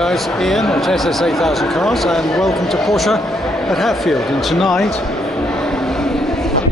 guys, Ian at SS8000 Cars and welcome to Porsche at Hatfield and tonight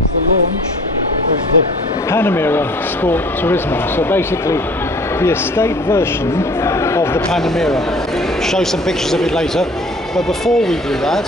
is the launch of the Panamera Sport Turismo. So basically the estate version of the Panamera. Show some pictures of it later but before we do that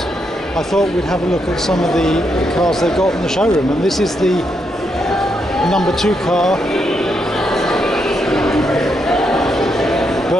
I thought we'd have a look at some of the cars they've got in the showroom and this is the number two car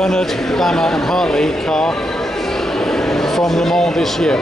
Bernhard, Bamber and Hartley car from Le Mans this year.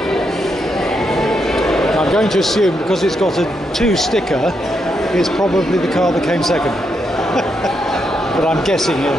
I'm going to assume because it's got a 2 sticker it's probably the car that came second. but I'm guessing uh, here.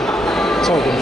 Togan.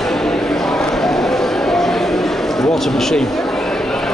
What a machine.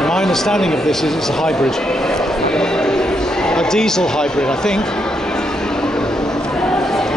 My understanding of this is it's a hybrid. A diesel hybrid I think.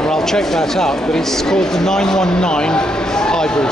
Well I'll check that out but it's called the 919 hybrid.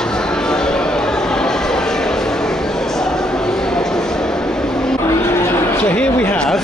So here we have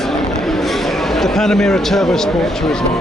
the Panamera Turbo Sport Turismo.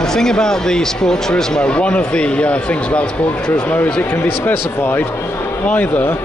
The thing about the Sport Turismo, one of the uh, things about Sport Turismo is it can be specified either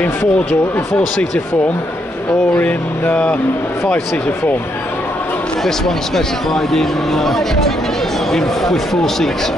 in four door, in four form or in uh, five-seater form. This one's specified in, uh, in with four seats.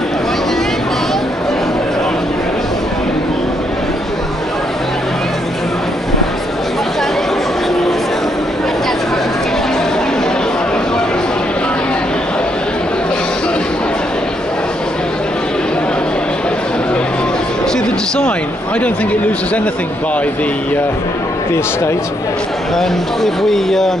See the design, I don't think it loses anything by the uh, the estate and if we um,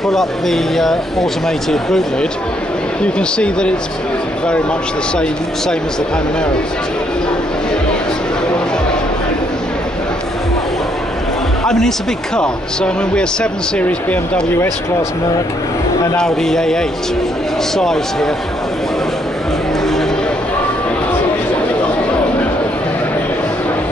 pull up the uh, automated boot lid you can see that it's very much the same same as the Panamera. I mean it's a big car so I mean we're 7 Series BMW S-Class Merc and Audi A8 size here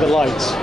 the lights.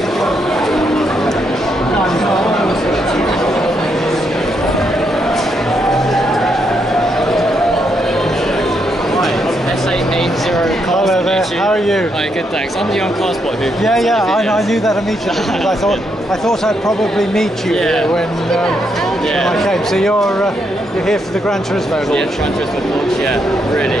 Hello there. How are you? Hi, good. Thanks. I'm the young car spot who. Yeah, yeah. I, I, knew that immediately because I thought I thought I'd probably meet you yeah. here when, um, yeah. when I came. So you're uh, you're here for the Gran Turismo launch. Yeah, Gran Turismo launch. Yeah, really.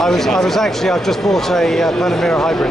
I was I was actually I've just bought a uh, Panamera hybrid.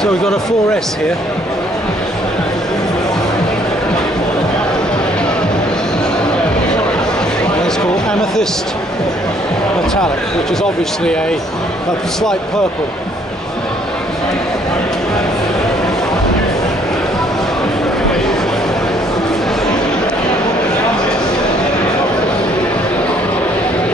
So we've got a 4S here. Amethyst metallic, which is obviously a, a slight purple.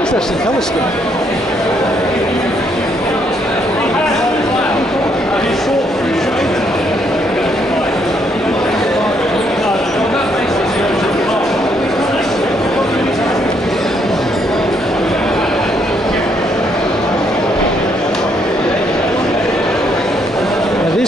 Interesting colour scheme.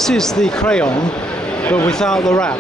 This is the crayon, but without the wrap.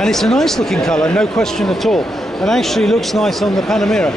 And it's a nice looking colour, no question at all. And actually looks nice on the Panamera.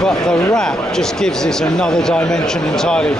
But the wrap just gives this another dimension entirely.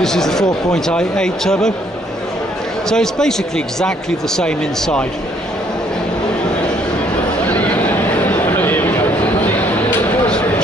This is the 4.8 turbo. So it's basically exactly the same inside.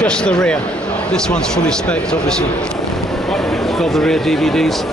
Just the rear. This one's fully spec'd, obviously. Got the rear DVDs.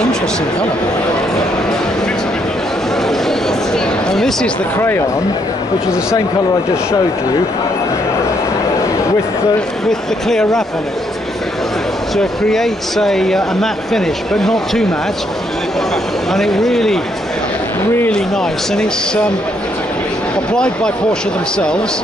Interesting colour. And this is the crayon, which is the same colour I just showed you, with the with the clear wrap on it. So it creates a, uh, a matte finish, but not too matte. And it really, really nice. And it's um, applied by Porsche themselves.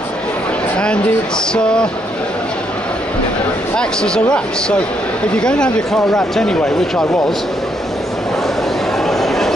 And it's uh, acts as a wrap. So if you're going to have your car wrapped anyway, which I was,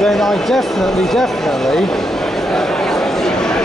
then I definitely, definitely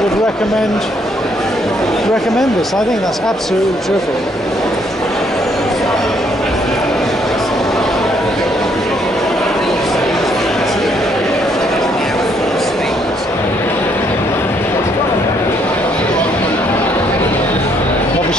would recommend recommend this. I think that's absolutely terrific.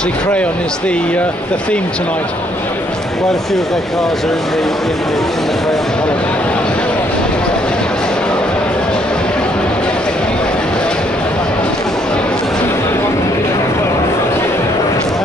Obviously, crayon is the uh, the theme tonight. Quite a few of their cars are in the in the, in the crayon colour.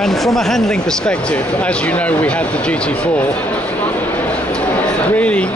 And from a handling perspective, as you know, we had the GT4. Really,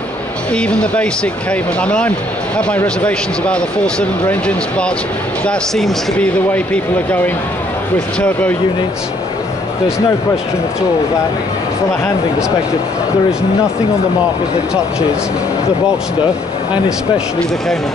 even the basic Cayman. I mean, I have my reservations about the four-cylinder engines, but that seems to be the way people are going with turbo units. There's no question at all that, from a handling perspective, there is nothing on the market that touches the Boxster and especially the Cayman.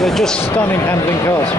They're just stunning handling cars.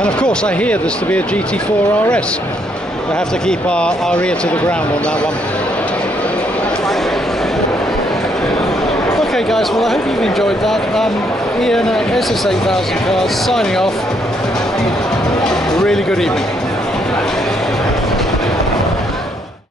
And of course, I hear there's to be a GT4 RS. We have to keep our, our ear to the ground on that one. Okay, guys, well, I hope you've enjoyed that. Um, Ian at SS8000 Cars signing off. Really good evening.